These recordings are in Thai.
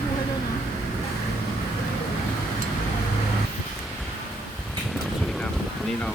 หูให้ด้วยนะสวัสดีครับวันนี้เรา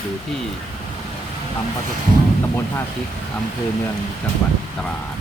อยู่ที่ตำปตทตำบลท่าพริกอำเภอเมืองจังหวัดตราด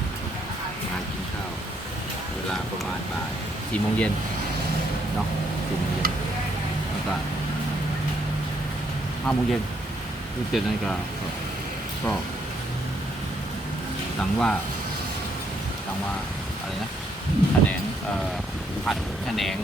มากินข้าว เวลาประมาณบ่ายสี่โมงเย็นเนาะสี่โมงเย็นแล้วก็ห้าโมงเย็นคือเจ็ดนาฬิกาก็สั่งว่าสั่งว่าอะไรนะแขนง ขนง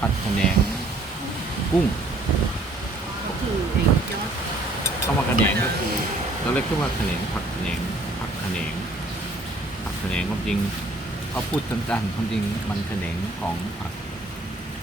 ผัดแขนงกุ้งก็คือไอ้ยอดเข้ามาแขนงก็คือตอนแรกคิดว่าแขนงผัดแขนงผัดแขนงผัดแขนงความจริงเขาพูดสั้นๆความจริงมันแขนงของผัด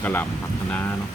กระหล่ำผัดคะน้าเนาะ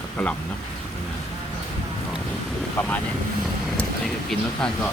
กับกระหล่ำเนาะผัดคะน้าก็ประมาณนี้อันนี้ก็กินรสชาติก็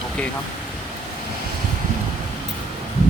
โอเคครับ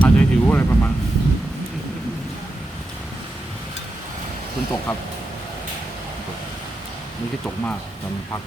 อาจจะหิวอะไรประมาณ คุณตกครับตกนี่คือตกมากตอนพัก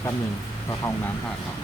แป๊บหนึงก็เข้าห้องน้ำท่าครับ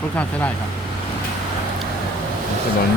รสชาติใช้ได้ครับถนน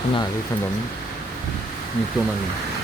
ข้างหน้าคือถนนมีตัวมัน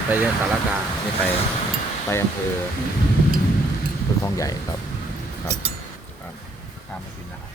ไปยังสารกางนี่ไปไปอำเภออำเภอคลองใหญ่ครับครับครับตามมากินนะครับ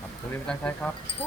ครับตรงนี้ไม่ตั้งใช้ครับโอ้